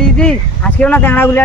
দিদি আজকেও না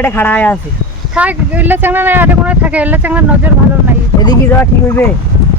একটা খাড়া হয়ে আছে। থাক এল্লা চাংলা নাই আটে কোনো থাকে এল্লা চাংলার নজর ভালো নাই। এদিকে যাওয়া ঠিক হইবে?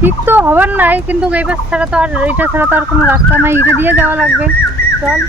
ঠিক তো হবার নাই কিন্তু এই পাশ ছাড়া তো আর এটা ছাড়া তো আর কোনো রাস্তা নাই এটা দিয়ে যাওয়া লাগবে। চল।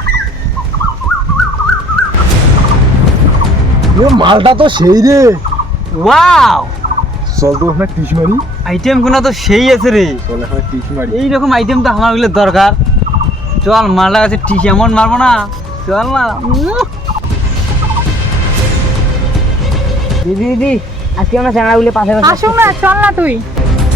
এ মালটা তো সেই রে। ওয়াও! চল তো ওখানে টিস মারি। আইটেমগুলো তো সেই আছে রে। চল এখানে টিস মারি। এইরকম আইটেম তো আমারগুলো দরকার। চল মালটা কাছে ঠিক এমন মারবো না। চল না। দিদি দিদি আজকেও না ট্যাংরাগুলি পাশে আসুক না চল না তুই।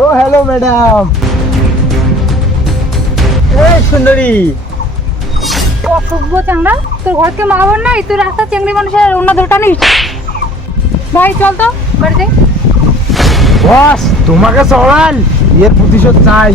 ও হ্যালো ম্যাডাম এই সুন্দরী। অসভ্য তোর মাহবার নাই তুই রাস্তা চেংড়ি মানুষের অন্য ধরটা নিস। ভাই চল তো বাড়িতে বস তোমাকে চড়াল এর প্রতিশোধ চাই।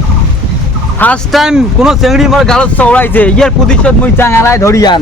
ফার্স্ট টাইম কোনো চেংড়ি মোর গালত চৌড়াইছে ইয়ার প্রতিশোধ মুই চাঙালাই ধরি আন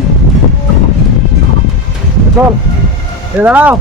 চল। এ দাঁড়াও।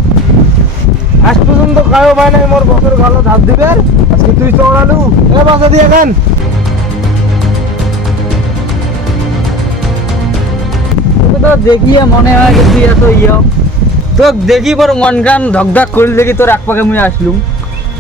আজ পর্যন্ত কায়ো পায় নাই মোর বসের ভালো ধাপ দিবে। আজকে তুই চড়ালু এ বাসা দিয়ে তোকে তো দেখিয়ে মনে হয় যে তুই এত ইয়ে। তোক দেখি বড় মন গান ধক ধক করি দেখি তোর এক পাকে মুই আসলুম।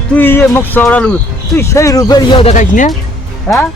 তুই ইয়ে মুখ চৌড়ালু তুই সেই রূপের ইয়ে দেখাইস না। হ্যাঁ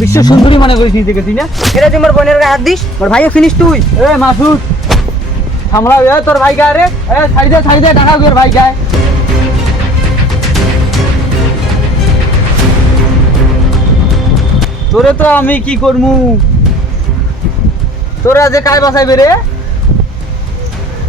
বিশ্ব সুন্দরী মনে করিস নিজেকে তুই না। এটা তুই মোর বোনের হাত দিস মোর ভাইও ফিনিস তুই। এ মাসুদ। এ তোর ভাই গায়ে রে এ সাইডে সাইডে দেখা তোর ভাই গায়ে তোরে তো আমি কি করমু তোরা যে কায় বাসাইবে রে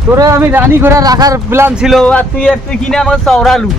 তোরা আমি রানী ঘোড়া রাখার প্ল্যান ছিল আর তুই তুই কিনে আমাকে চওড়ালু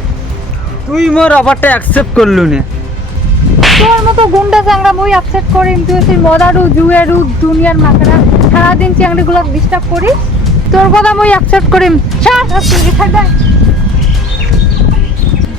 তুই মোর অফারটা অ্যাকসেপ্ট করলু না তোর মতো গুন্ডা চাংড়া মুই আপসেট করিম তুই সেই মদারু জুয়েরু দুনিয়ার মাকেরা সারাদিন চিংড়িগুলো ডিস্টার্ব করিস তোর কথা মুই অ্যাকসেপ্ট করিম। ছাড়। তুই থাকবে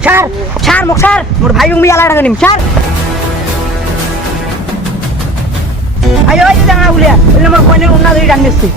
ছাড় ছাড় মোক ছাড়। মোর ভাই মুই আলাদা টাকা নিম ছাড় আইও এই ট্যাংরাগুলি ওইলে মোর বোনের উন্না ধরে টান দিচ্ছি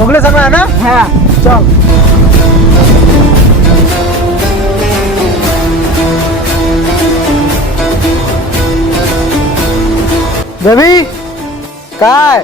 ওগুলো জানা না? হ্যাঁ চল। বেবি কায়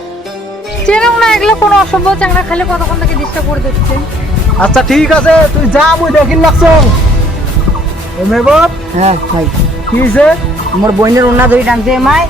চেনেও না এগুলো কোনো অসভ্য চাংড়া খালি কতক্ষণ থেকে ডিস্টার্ব করে দিচ্ছে? আচ্ছা ঠিক আছে তুই যা মুই দেখিন লাগছো। এমে বাপ হ্যাঁ ভাই। কি হইছে? মোর বোনের উন্না ধরে টানছে মাই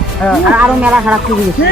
আর আরও মেলা খারাপ করে দিয়েছে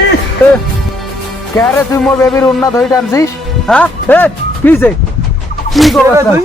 কে রে তুই মোর বেবির উন্না ধরে টানছিস? হ্যাঁ? এ কি হইছে? কি করবে তুই?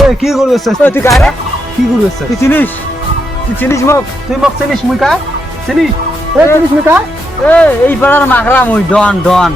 এ কি করবে তুই? কায় রে কি করবে তুই? চিনিস? তুই চিনিস মোক? তুই মোক চিনিস মুই কায় চিনিস? এ চিনিস মুই এ এই পাড়ার মাকড়া মুই ডন ডন।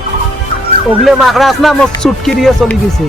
ওগলে মাকড়া আস না মোক চুটকি দিয়ে চলি গেছে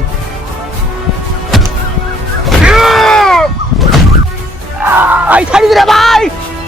ভাই ছাড়ি দে ভাই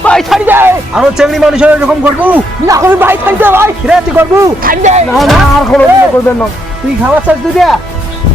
ভাই ছাড়ি দে। আরও চেংড়ি মানুষের এরকম করব? না ভাই ছাড়ি দে ভাই। রে তুই করব? ছাড়ি দে। না না আর কোনো দিন করবেন না। তুই খাবার চাস তুই দিয়া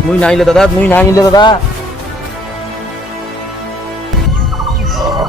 মুই নাইলে দাদা মুই নাইলে দাদা।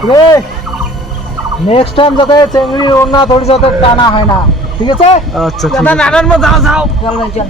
রে নেক্সট টাইম যাতে চেংড়ি ওড়না ধরে যাতে টানা হয় না। ঠিক আছে? আচ্ছা দাদা মো যাও যাও। চল চল